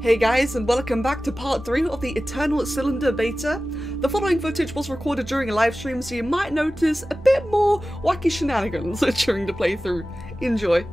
Hey guys, and welcome back to part 3 of the Eternal Cylinder beta. The following footage was recorded during a live stream, so you might notice a bit more wacky shenanigans during the playthrough. Enjoy.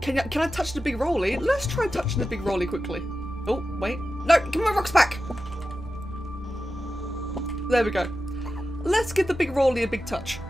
Can, can I touch the big rolly? Let's try touching the big rolly quickly. Oh, wait. No, give me my rocks back! There we go. Let's give the big rolly a big touch.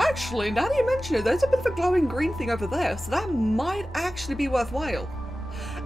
Actually, now that you mention it, there's a bit of a glowing green thing over there, so that might actually be worthwhile.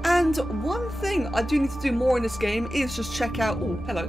And one thing I do need to do more in this game is just check out... Oh, hello.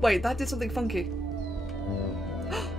Wait, that did something funky.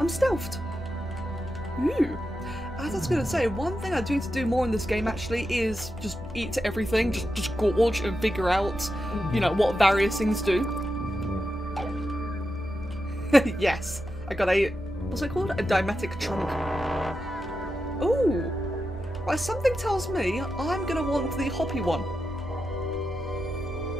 I'm stealthed. Ooh. As I was going to say, one thing I do need to do more in this game actually is just eat everything, just, just gorge and figure out, you know, what various things do. yes, I got a what's it called? A dimetic trunk. Ooh. Right, something tells me I'm gonna want the hoppy one.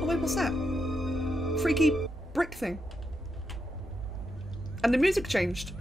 Oh wait, what's that? Freaky brick thing. And the music changed.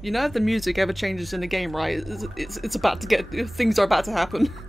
You know if the music ever changes in a game, right? It's, it's, it's about to get- things are about to happen.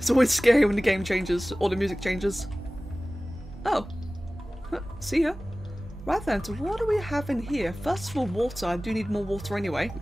It's always scary when the game changes, or the music changes. Oh. See ya. Right then, so what do we have in here? First of all, water. I do need more water anyway.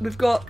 We've got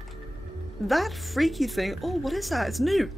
that freaky thing. Oh, what is that? It's new.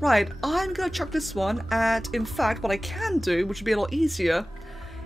Right, I'm going to chuck this one, and in fact, what I can do, which would be a lot easier,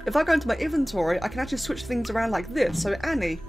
if I go into my inventory, I can actually switch things around like this. So, Annie,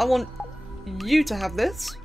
I want you to have this.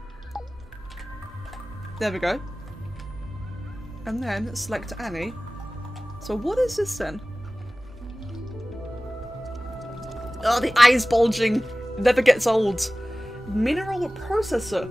There we go. And then select Annie. So what is this then? Oh, the eyes bulging. Never gets old. Mineral processor.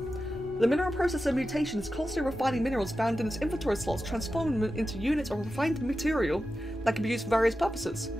The mineral processor mutation is constantly refining minerals found in its inventory slots, transforming them into units of refined material that can be used for various purposes.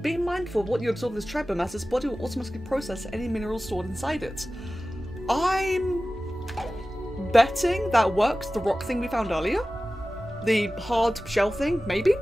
Be mindful of what you absorb this Trebhum as its body will automatically process any minerals stored inside it. I'm betting that works, the rock thing we found earlier. The hard shell thing, maybe?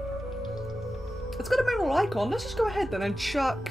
It's got a mineral icon. Let's just go ahead then and chuck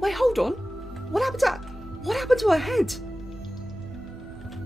Wait, hold on. What happened to what happened to her head?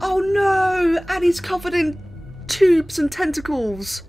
Oh no! Annie's covered in tubes and tentacles.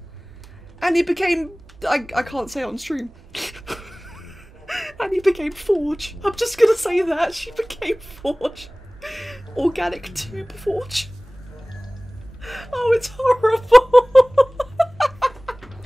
Annie became I I can't say it on stream. Annie became Forge. I'm just gonna say that. She became Forge. Organic tube Forge. Oh, it's horrible.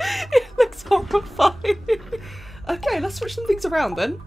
it looks horrifying. Okay, let's switch some things around then.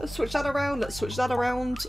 Let's switch that around, let's switch that around.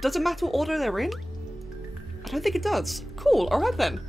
Does it matter what order they're in? I don't think it does. Cool, alright then.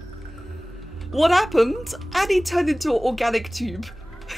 What happened? Annie turned into an organic tube.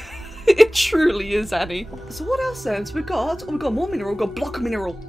it truly is Annie. So what else then? So we got, oh we got more mineral, we got block mineral.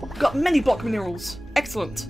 We've got many block minerals. Excellent.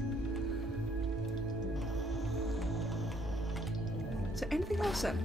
So anything else then?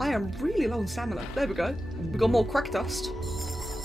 I am really low on stamina. There we go. We've got more crack dust.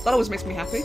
That always makes me happy.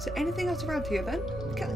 Is there anything else around here then?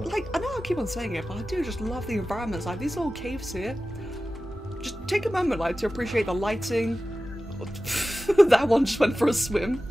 Like, I know I keep on saying it, but I do just love the environments. Like, these little caves here. Just take a moment, like, to appreciate the lighting. that one just went for a swim.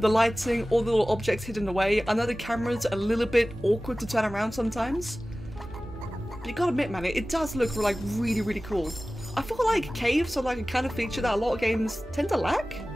The lighting, all the little objects hidden away. I know the camera's a little bit awkward to turn around sometimes. But you gotta admit, man, it, it does look, like, really, really cool. I feel like caves are, like, a kind of feature that a lot of games tend to lack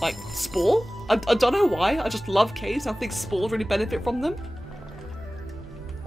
like Spore. I, I don't know why, I just love caves I think spores really benefit from them.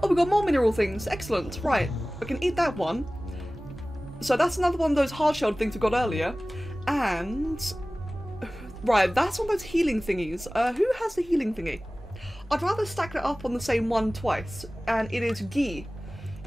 Oh, we got more mineral things. Excellent. Right, I can eat that one. So that's another one of those hard-shelled things we got earlier. And... Right, that's one of those healing thingies. Uh, who has the healing thingy? I'd rather stack it up on the same one twice, and it is Guy.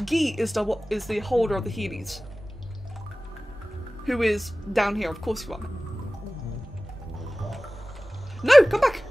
Guy is the is the holder of the Healies. Who is down here, of course you are. No, come back!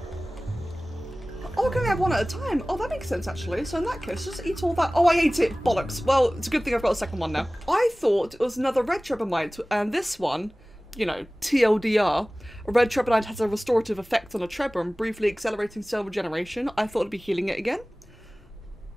Oh, I can only have one at a time. Oh, that makes sense, actually. So in that case, just eat all that. Oh, I ate it. Bollocks. Well, it's a good thing I've got a second one now. I thought it was another red trebomite, and this one, you know, TLDR, a red trebomite has a restorative effect on a Trebhum, briefly accelerating cell regeneration. I thought it'd be healing it again.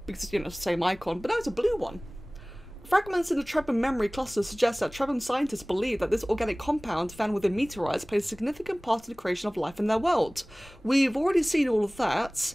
Because, it's you know, the same icon. But no, it's a blue one. Fragments in the Trebhum memory cluster suggest that Trebhum scientists believe that this organic compound found within meteorites plays a significant part in the creation of life in their world. We've already seen all of that.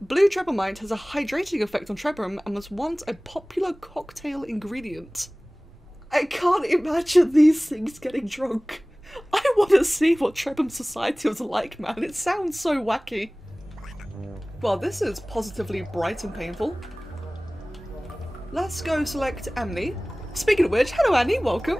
Blue Trebhumite has a hydrating effect on Trebhum and was once a popular cocktail ingredient. I can't imagine these things getting drunk. I want to see what Trebhum society was like, man. It sounds so wacky. Well, this is positively bright and painful. Let's go select Annie. Speaking of which, hello Annie, welcome.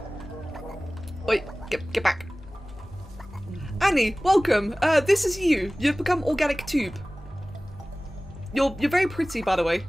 Wait, get, get back. Annie, welcome. Uh, this is you. You've become organic tube. You're you're very pretty, by the way.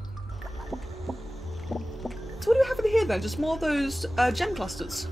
So what do we have in here then? Just more of those uh, gem clusters.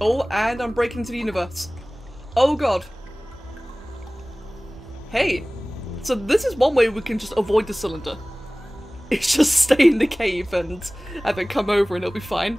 Oh, and I'm breaking into the universe. Oh god. Hey, so this is one way we can just avoid the cylinder. It's just stay in the cave and have it come over and it'll be fine.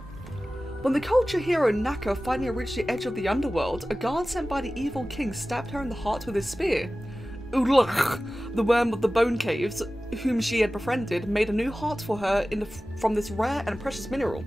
When the culture hero Naka finally reached the edge of the underworld, a guard sent by the evil king stabbed her in the heart with his spear. Ulugh, the worm of the bone caves, whom she had befriended, made a new heart for her the, from this rare and precious mineral.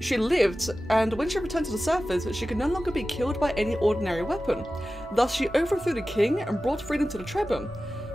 She lived, and when she returned to the surface, she could no longer be killed by any ordinary weapon. Thus, she overthrew the king and brought freedom to the Trebhum.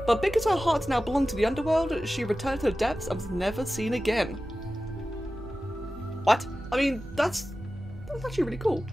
But because her heart now belonged to the underworld, she returned to the depths and was never seen again. What? I mean, that's that's actually really cool.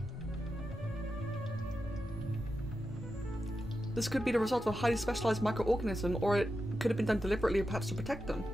This could be the result of a highly specialized microorganism, or it could have been done deliberately, perhaps to protect them.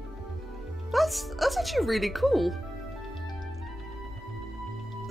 That's that's actually really cool.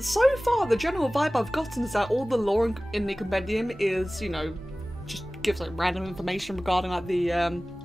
So far, the general vibe I've gotten is that all the lore in the compendium is, you know, gives like random information regarding like the um,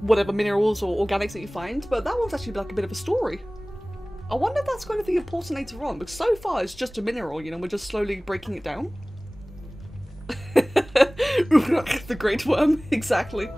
whatever minerals or organics that you find, but that one's actually like a bit of a story. I wonder if that's going to be important later on, because so far it's just a mineral, you know, we're just slowly breaking it down. the Great Worm, exactly.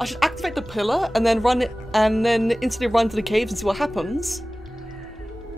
I should activate the pillar and then run it and then instantly run to the caves and see what happens.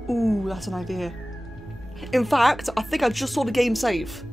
Ooh, that's an idea. In fact, I think I just saw the game save.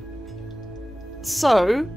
So,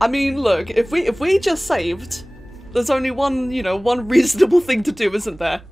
I mean, look, if we if we just saved, there's only one, you know, one reasonable thing to do, isn't there?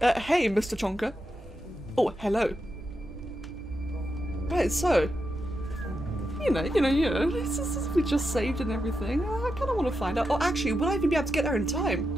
Uh, hey, Mr. Chonka. Oh, hello. Right, so, you know, you know, you know, we just saved and everything. I kind of want to find out. Oh, actually, will I even be able to get there in time?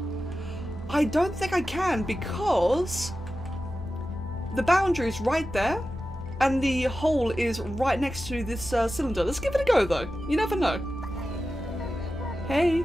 I don't think I can because the boundary is right there and the hole is right next to this uh, cylinder. Let's give it a go though. You never know. Hey.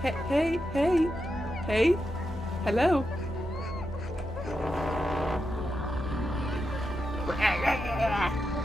Hey, hey, hey. Hey. Hello.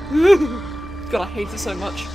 God, I hate it so much.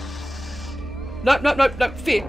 Nope, nope, nope, nope. Fear.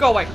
Go away.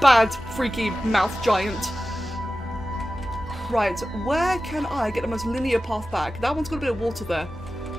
Bad, freaky mouth giant. Right, where can I get the most linear path back? That one's got a bit of water there.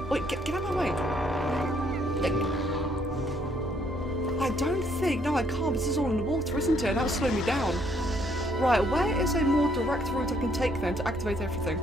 Wait, get, get out of my way. I don't think, no I can't, this is all in the water, isn't it? That'll slow me down. Right, where is a more direct route I can take then to activate everything?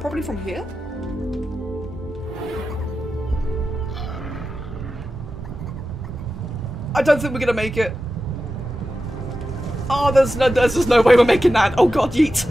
Probably from here? I don't think we're gonna make it. Oh, there's no, there's just no way we're making that. Oh god, yeet.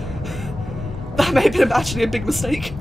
That may have been actually a big mistake.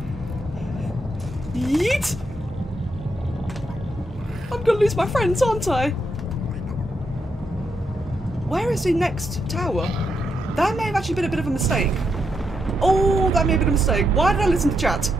Yeet! I'm gonna lose my friends, aren't I? Where is the next tower? That may have actually been a bit of a mistake. Oh, that may have been a mistake. Why did I listen to chat?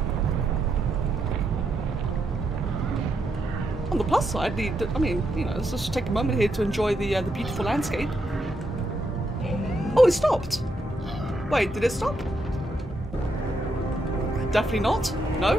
On the plus side, the, the I mean, you know, let's just take a moment here to enjoy the uh, the beautiful landscape. Oh, it stopped. Wait, did it stop? Definitely not. No?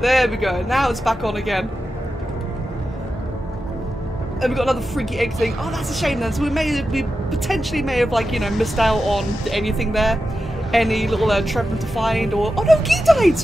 There we go. Now it's back on again. And we got another freaky egg thing. Oh, that's a shame then. So we may, we potentially may have like, you know, missed out on anything there. Any little uh, treasure to find or... Oh no, Gee died!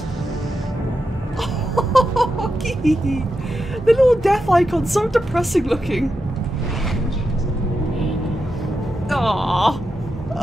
Oh, Gee! The little death icon, so depressing looking.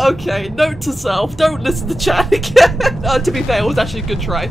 Okay, note to self, don't listen to chat again. uh, to be fair, it was actually a good try.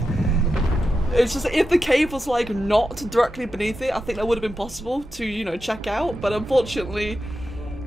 It's just if the cave was like not directly beneath it, I think that would have been possible to, you know, check out. But unfortunately,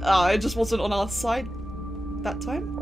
uh, it just wasn't on our side that time.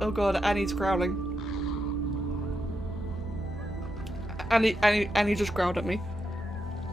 Oh god, Annie's growling. Annie, Annie, Annie just growled at me.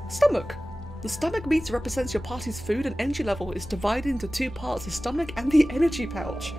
Stomach. The stomach meter represents your party's food and energy level is divided into two parts, the stomach and the energy pouch.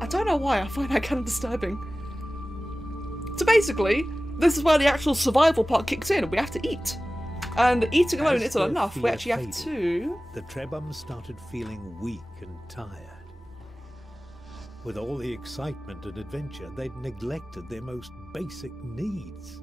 I don't know why, I find that kind of disturbing. So basically, this is where the actual survival part kicks in. We have to eat. And eating alone As isn't enough. We actually have to... The Trebhums started feeling weak and tired. With all the excitement and adventure, they'd neglected their most basic needs.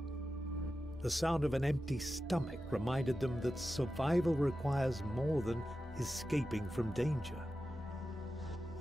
The sound of an empty stomach reminded them that survival requires more than escaping from danger.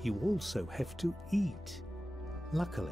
You also have to eat. Luckily,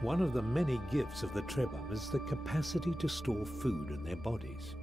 one of the many gifts of the Trebhum is the capacity to store food in their bodies.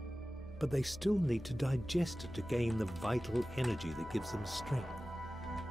But they still need to digest it to gain the vital energy that gives them strength.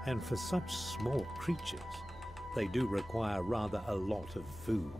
And for such small creatures, they do require rather a lot of food.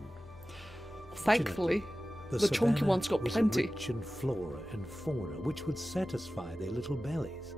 Thankfully, The, The chunky one's got plenty. Rich in flora and fauna, which would satisfy their little bellies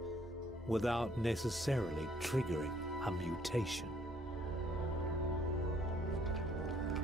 without necessarily triggering a mutation.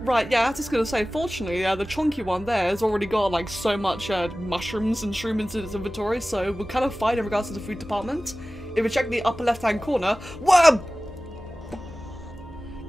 Right, yeah, I was just gonna say, fortunately, uh, the chunky one there has already got like so much uh, mushrooms and shrooms in its inventory, so we're kind of fine in regards to the food department. If we check the upper left-hand corner, worm!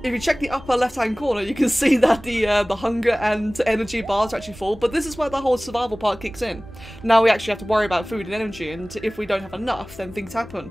If you check the upper left-hand corner, you can see that the uh, the hunger and energy bars are actually full. But this is where the whole survival part kicks in. Now we actually have to worry about food and energy, and if we don't have enough, then things happen.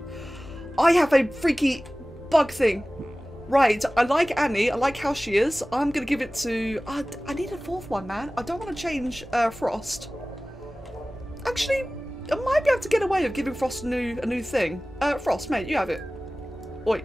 I have a freaky bug thing. Right, I like Annie. I like how she is. I'm gonna give it to. I I need a fourth one, man. I don't want to change uh, Frost. Actually, I might be able to get away with giving Frost a new a new thing. Uh, Frost, mate, you have it. Oi,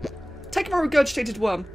take my regurgitated worm.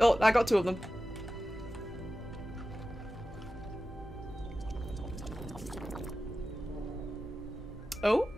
Oh, I got two of them. Oh?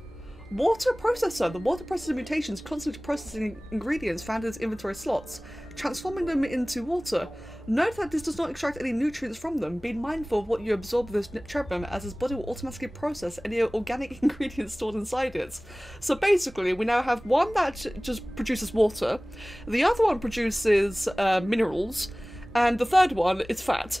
Water processor. The water processor mutation is constantly processing ingredients found in its inventory slots, transforming them into water. Note that this does not extract any nutrients from them. Be mindful of what you absorb with this Trebhum, as his body will automatically process any organic ingredients stored inside it. So basically, we now have one that just produces water, the other one produces uh, minerals, and the third one is fat.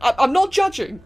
I- I'm not judging.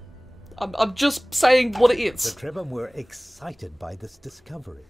I'm, I'm just saying what it is. The is. Trebhum were excited by this discovery.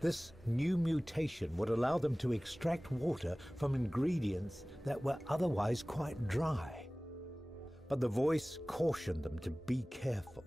This new mutation would allow them to extract water from ingredients that were otherwise quite dry. But the voice cautioned them to be careful.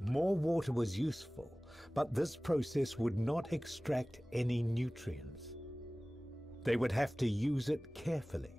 More water was useful, but this process would not extract any nutrients. They would have to use it carefully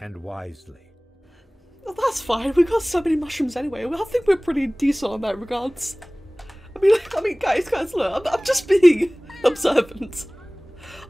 and wisely. Well, that's fine. We got so many mushrooms anyway. I think we're pretty decent on that regards. I mean, I mean, guys, guys, look, I'm, I'm just being observant.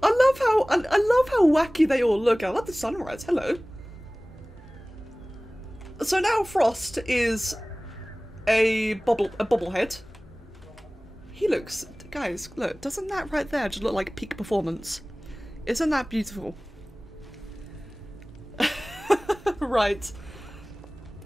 I love how I, I love how wacky they all look. I love the sunrise. Hello. So now Frost is a bubble a bobblehead. He looks, guys, look. Doesn't that right there just look like peak performance? Isn't that beautiful? right.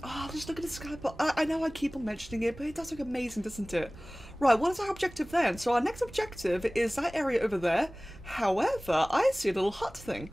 Oh, just look at the sky. But I, I know I keep on mentioning it, but it does look amazing, doesn't it? Right, what is our objective then? So our next objective is that area over there. However, I see a little hut thing.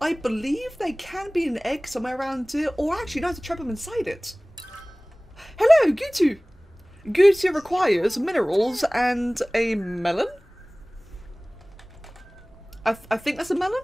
I believe there can be an egg somewhere around it, or actually, no, there's a trapper inside it. Hello, Gutu! Gutu requires minerals and a melon? I, th- I think that's a melon?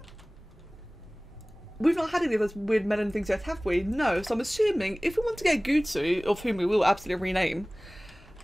We've not had any of those weird melon things yet, have we? No, so I'm assuming if we want to get Gutu, of whom we will absolutely rename,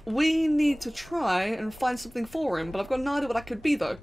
we need to try and find something for him, but I've got no idea what that could be though.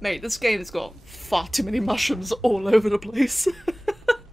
Mate, this game has got far too many mushrooms all over the place.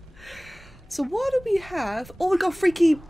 so what do we have? Oh, we got freaky,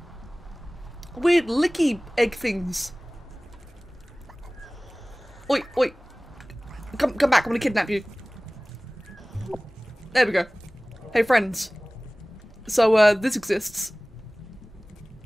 weird licky egg things. Oi, oi. Come, come back, I'm gonna kidnap you. There we go. Hey friends. So, uh, this exists.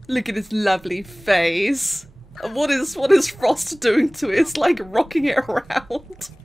Look at his lovely face. What is, what is Frost doing to it? It's like rocking it around.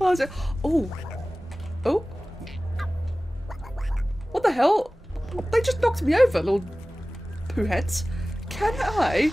Oh, it? Oh. Oh. What the hell? They just knocked me over, little poo heads. Can I...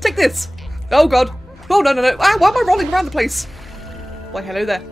Take this! Oh god. Oh no no no. Ah, why am I rolling around the place? Why hello there.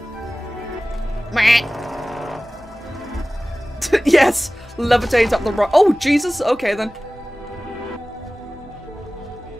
yes! Levitate up the rock. Oh Jesus! Okay then.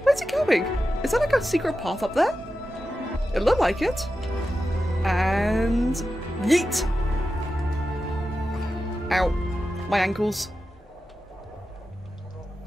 Where's he going? Is that like a secret path up there? It looked like it. And... Yeet! Ow. My ankles.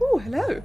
Oh, hello.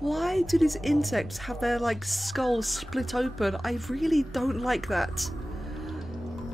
Why do these insects have their, like, skulls split open? I really don't like that.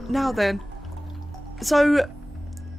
Now then. So,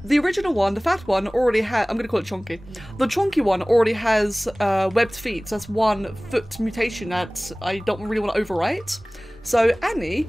the original one, the fat one, already had. I'm gonna call it chunky. The chunky one already has uh, webbed feet. So that's one foot mutation that I don't really want to overwrite. So Annie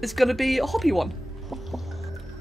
is gonna be a hoppy one.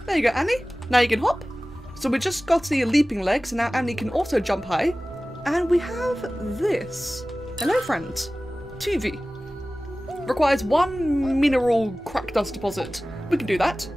There you go, Annie. Now you can hop. So we just got the leaping legs, and now Annie can also jump high. And we have this. Hello, friends. TV. Requires one mineral crack dust deposit. We can do that.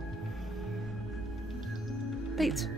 Wait.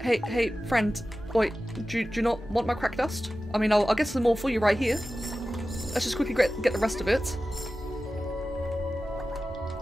Hey, hey, friend. Wait, do, do you not want my crack dust? I mean, I'll, I'll get some more for you right here. Let's just quickly get, get the rest of it.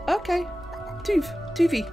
Okay. Tuv. Tuvy.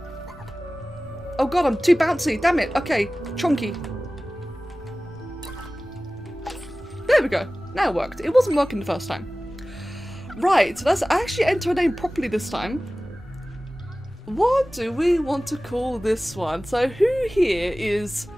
Oh god, I'm too bouncy. Damn it. Okay. Chunky. There we go. Now it worked. It wasn't working the first time. Right, so let's actually enter a name properly this time. What do we want to call this one? So who here is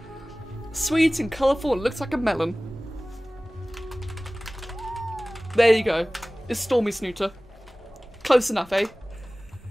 sweet and colourful and looks like a melon? There you go. It's Stormy Snooter. Close enough, eh?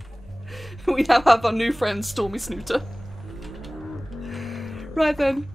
we now have our new friend Stormy Snooter. Right then.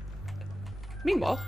Meanwhile.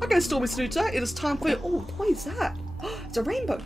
Okay, Stormy Snooter, it is time for- Oh, what is that? It's a rainbow!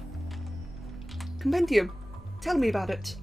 Compendium. Tell me about it.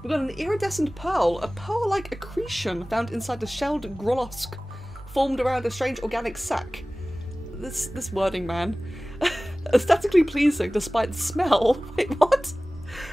We've got an iridescent pearl, a pearl-like accretion found inside the shelled grollusk, formed around a strange organic sac. This this wording, man. Aesthetically pleasing despite the smell. Wait, what?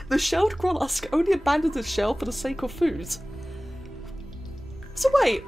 The shelled grollusk only abandons its shell for the sake of food. So wait,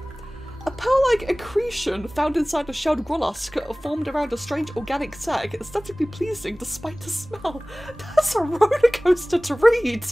pearl-like accretion found inside a shelled grollusk formed around a strange organic sac, aesthetically pleasing despite the smell. That's a roller coaster to read.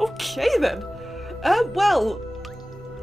Okay then. Uh, well,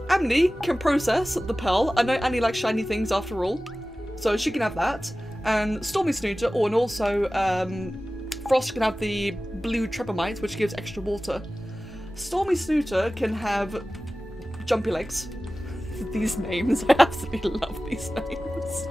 Annie can process the pearl. I know Annie likes shiny things after all, so she can have that. And Stormy Snooter, oh, and also um, Frost can have the blue Trebomite, which gives extra water. Stormy Snooter can have Jumpy Legs. these names, I absolutely love these names.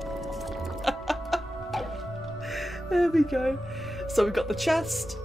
there we go. So we've got the chest.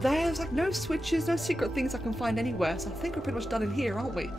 There's like no switches, no secret things I can find anywhere, so I think we're pretty much done in here, aren't we?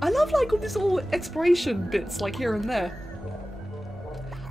I love like all these little exploration bits like here and there.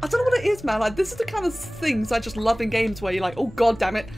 I don't know what it is, man. Like this is the kind of things I just love in games where you're like, oh god damn it,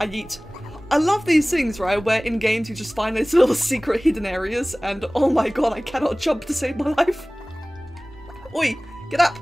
I eat. I love these things, right, where in games you just find these little secret hidden areas and oh my god, I cannot jump to save my life. Oi, get up!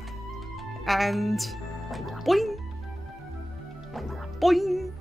And boing! Boing!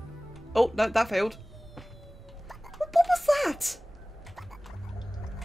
Oh, no, that failed. What, was that?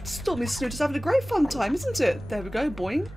Stormy Snooter's having a great fun time, isn't it? There we go, boing,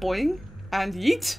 boing, and yeet.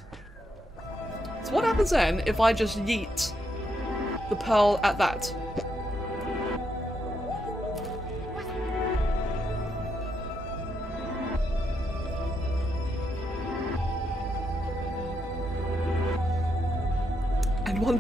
So what happens then if I just yeet the pearl at that?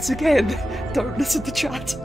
Once again, don't listen to chat.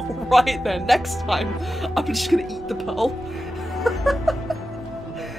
Alright then, next time, I'm just gonna eat the pearl.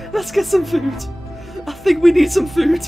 Let's get some food. I think we need some food.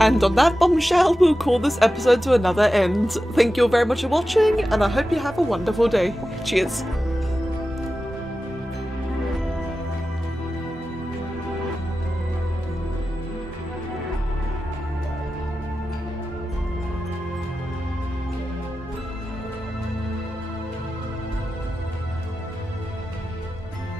And on that bombshell, we'll call this episode to another end. Thank you all very much for watching, and I hope you have a wonderful day. Cheers.